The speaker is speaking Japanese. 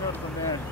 ますねちね。